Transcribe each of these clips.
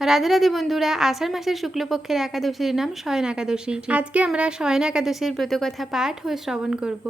রাধে রাধে বন্ধুরা আষাঢ় মাসের শুক্লপক্ষের একাদশীর নাম শয়ন একাদশী। আজকে আমরা শয়ন একাদশীর ব্রতকথা পাঠ ও শ্রবণ করব।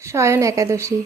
শয়ন একাদশী।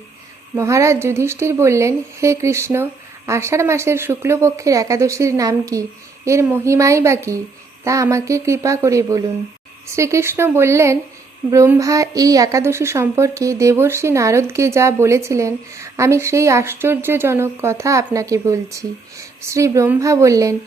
মহারাজ যুধিষ্ঠির বললেন হে কৃষ্ণ আষাঢ় মাসের শুক্লপক্ষের একাদশীর নাম কি? এর মহিমাই বা কি? তা আমাকে কৃপা করে বলুন। শ্রীকৃষ্ণ বললেন ব্রহ্মা এই একাদশী সম্পর্কে দেবর্ষি নারদকে যা বলেছিলেন আমি সেই আশ্চর্যজনক কথা আপনাকে বলছি। শ্রী ব্রহ্মা বললেন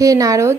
হে নারদ,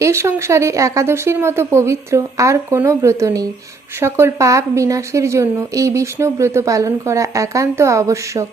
এ সংসারে একাদশীর মতো পবিত্র আর কোনো ব্রত নেই। সকল পাপ বিনাশের জন্য এই বিষ্ণু ব্রত পালন করা একান্ত আবশ্যক।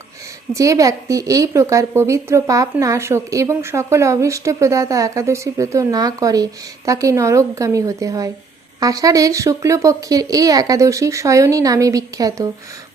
যে ব্যক্তি এই প্রকার পবিত্র পাপ নাশক এবং সকল অভীষ্ট প্রদাতা একাদশী ব্রত না করে, তাকে নরকগামী হতে হয়। আষাঢ়ের শুক্লপক্ষের এই একাদশী শয়নী নামে বিখ্যাত।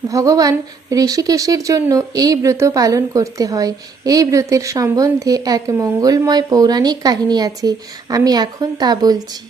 ভগবান ঋষিকেশের জন্য এই ব্রত পালন করতে হয়। এই ব্রতের সম্বন্ধে এক মঙ্গলময় পৌরাণিক কাহিনী আছে, আমি এখন তা বলছি।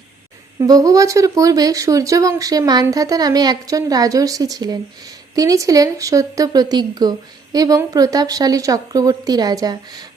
বহু বছর পূর্বে সূর্যবংশে মানধাতা নামে একজন রাজর্ষি ছিলেন। তিনি ছিলেন সত্য প্রতিজ্ঞ এবং প্রতাপশালী চক্রবর্তী রাজা।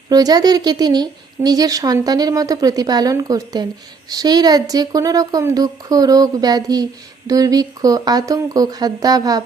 প্রজাদেরকে তিনি নিজের সন্তানের মতো প্রতিপালন করতেন। সেই রাজ্যে কোনো রকম দুঃখ, রোগ, ব্যাধি, দুর্ভিক্ষ, আতঙ্ক, খাদ্যাভাব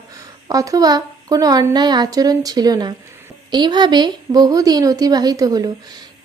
অথবা কোনো অন্যায় আচরণ ছিল না। এইভাবে বহুদিন অতিবাহিত হলো।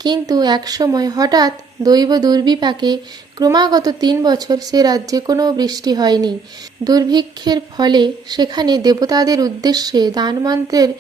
কিন্তু একসময় হঠাৎ দৈব দুর্বিপাকে ক্রমাগত তিন বছর সে রাজ্যে কোনো বৃষ্টি হয়নি। দুর্ভিক্ষের ফলে সেখানে দেবতাদের উদ্দেশ্যে দানমন্ত্রের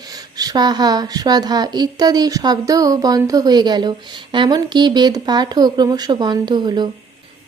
স্বাহা স্বাধা ইত্যাদি শব্দও বন্ধ হয়ে গেল। এমনকি বেদ পাঠও ক্রমশ বন্ধ হলো।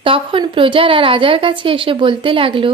তখন প্রজারা রাজার কাছে এসে বলতে লাগল,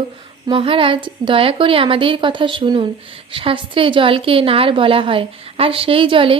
মহারাজ, দয়া করে আমাদের কথা শুনুন। শাস্ত্রে জলকে নার বলা হয়, আর সেই জলে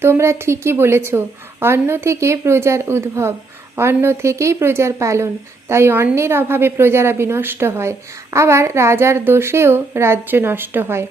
তোমরা ঠিকই বলেছ, অন্ন থেকে প্রজার উদ্ভব, অন্ন থেকেই প্রজার পালন, তাই অন্নের অভাবে প্রজারা বিনষ্ট হয়, আবার রাজার দোষেও রাজ্য নষ্ট হয়।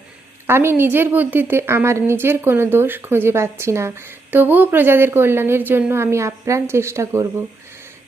আমি নিজের বুদ্ধিতে আমার নিজের কোনো দোষ খুঁজে পাচ্ছি না, তবুও প্রজাদের কল্যাণের জন্য আমি আপ্রাণ চেষ্টা করব।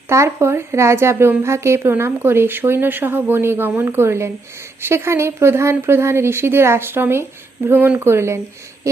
তারপর রাজা ব্রহ্মাকে প্রণাম করে সৈন্যসহ বনে গমন করলেন। সেখানে প্রধান প্রধান ঋষিদের আশ্রমে ভ্রমণ করলেন।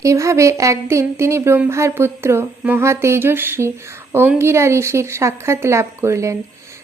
এভাবে একদিন তিনি ব্রহ্মার পুত্র মহা তেজস্বী অঙ্গিরা ঋষির সাক্ষাৎ লাভ করলেন।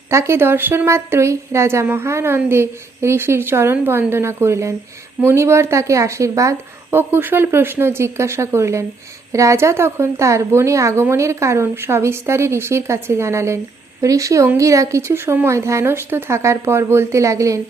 তাকে দর্শন মাত্রই রাজা মহানন্দে ঋষির চরণ বন্দনা করলেন। মুনিবর তাকে আশীর্বাদ ও কুশল প্রশ্ন জিজ্ঞাসা করলেন। রাজা তখন তার বনে আগমনের কারণ সবিস্তারে ঋষির কাছে জানালেন। ঋষি অঙ্গিরা কিছু সময় ধ্যানস্থ থাকার পর বলতে লাগলেন,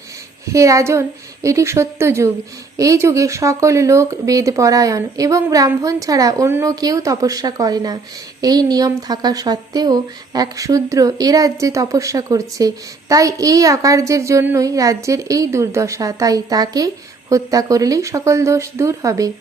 হে রাজন, এটি সত্য যুগ। এই যুগে সকল লোক বেদ পরায়ণ এবং ব্রাহ্মণ ছাড়া অন্য কেউ তপস্যা করে না। এই নিয়ম থাকা সত্ত্বেও এক শূদ্র এ রাজ্যে তপস্যা করছে। তাই এই অকার্যের জন্যই রাজ্যের এই দুর্দশা। তাই তাকে হত্যা করলেই সকল দোষ দূর হবে।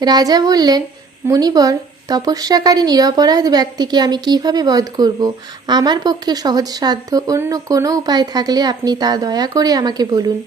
রাজা বললেন, মুনিবর তপস্যাকারী নিরপরাধ ব্যক্তিকে আমি কীভাবে বধ করব? আমার পক্ষে সহজসাধ্য অন্য কোনো উপায় থাকলে আপনি তা দয়া করে আমাকে বলুন।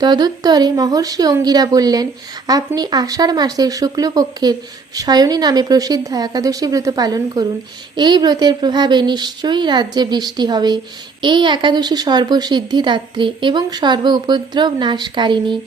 তদুত্তরে মহর্ষি অঙ্গিরা বললেন, আপনি আষাঢ় মাসের শুক্লপক্ষের শয়নী নামে প্রসিদ্ধ একাদশী ব্রত পালন করুন। এই ব্রতের প্রভাবে নিশ্চয়ই রাজ্যে বৃষ্টি হবে। এই একাদশী সর্বসিদ্ধিদাত্রী এবং সর্ব উপদ্রব নাশকারিণী।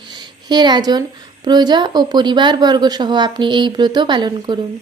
হে রাজন, প্রজা ও পরিবারবর্গ সহ আপনি এই ব্রত পালন করুন।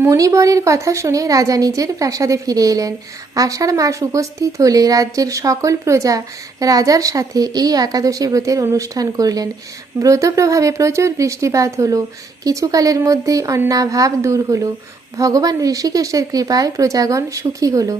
মুনিবরের কথা শুনে রাজা নিজের প্রাসাদে ফিরে এলেন। আষাঢ় মাস উপস্থিত হলে রাজ্যের সকল প্রজা রাজার সাথে এই একাদশী ব্রতের অনুষ্ঠান করলেন। ব্রত প্রভাবে প্রচুর বৃষ্টিপাত হলো। কিছুকালের মধ্যেই অন্নাভাব দূর হলো। ভগবান ঋষিকেশের কৃপায় প্রজাগণ সুখী হল।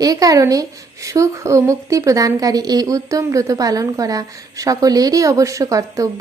এ কারণে সুখ ও মুক্তি প্রদানকারী এই উত্তম ব্রত পালন করা সকলেরই অবশ্য কর্তব্য।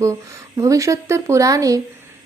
ভবিষ্যত্তর পুরাণে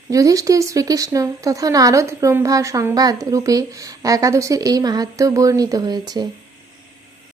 যুধিষ্ঠির শ্রীকৃষ্ণ তথা নারদ ব্রহ্মা সংবাদ রূপে একাদশীর এই মাহাত্ম বর্ণিত হয়েছে।